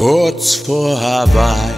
vor Hawaii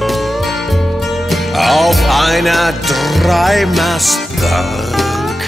auf einer Dreimastbank.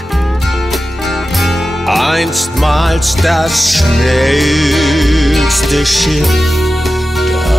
Einstmals das schnellste Schiff,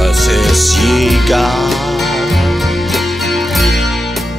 das es je gab.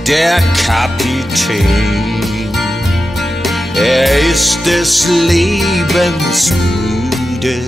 Der Kapitän, er ist des Lebens müde,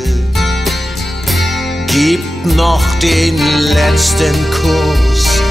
gibt noch den letzten Kurs,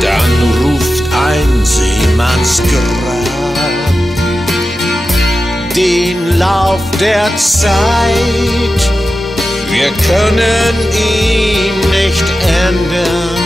dann ruft ein Seemannsgrab den Lauf der Zeit. Wir können ihn nicht ändern.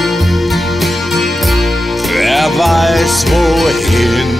Wer weiß wohin,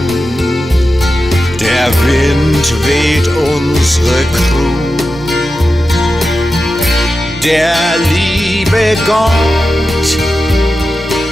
der Wind weht unsere Crew. Der liebe Gott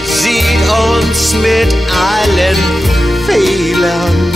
sieht uns mit allen Fehlern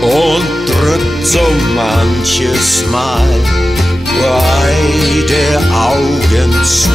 und drückt so manches Mal beide Augen zu.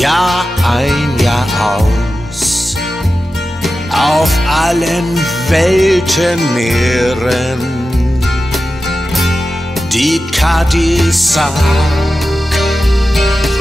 Jahr ein, Jahr aus, auf allen Weltenmeeren, die Kadisak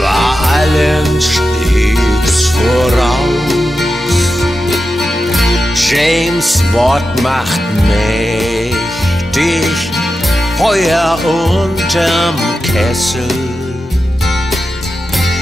war allen stets voraus. James Wort macht mächtig Feuer unterm Kessel.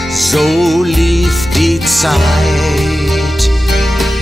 So lief die Zeit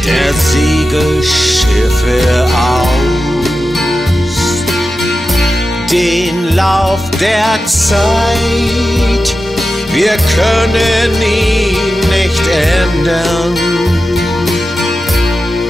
der Segelschiffe Lauf der Zeit, wir können ihn nicht ändern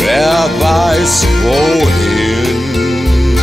wer weiß wohin.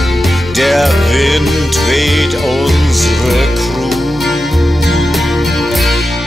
Der Wind weht unsere Crew.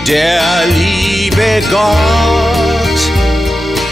Der liebe Gott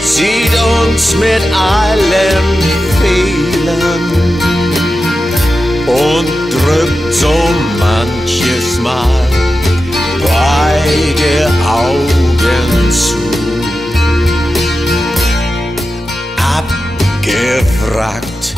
sieht uns mit allen Fehlern und drückt so manches Mal beide Augen zu. gefragt,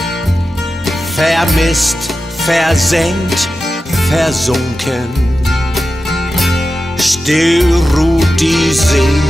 vermisst, versenkt, versunken. Still ruht die See,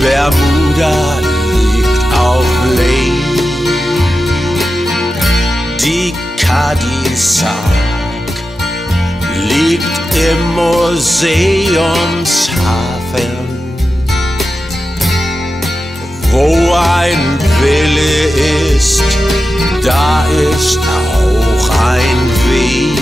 Bermuda liegt auf Lee. Die Cadillac liegt im Museumshafen wo ein Wille ist, da ist auch ein Weg.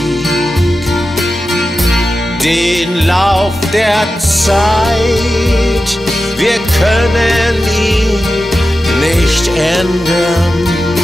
Den Lauf der Zeit, wir können ihn nicht ändern.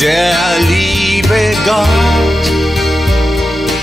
Der liebe Gott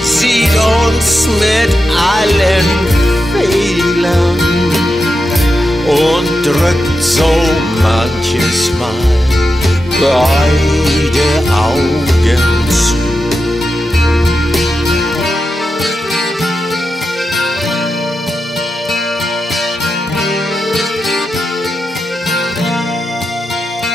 sieht uns mit allen Fehlern und drückt so manches Mal. Bei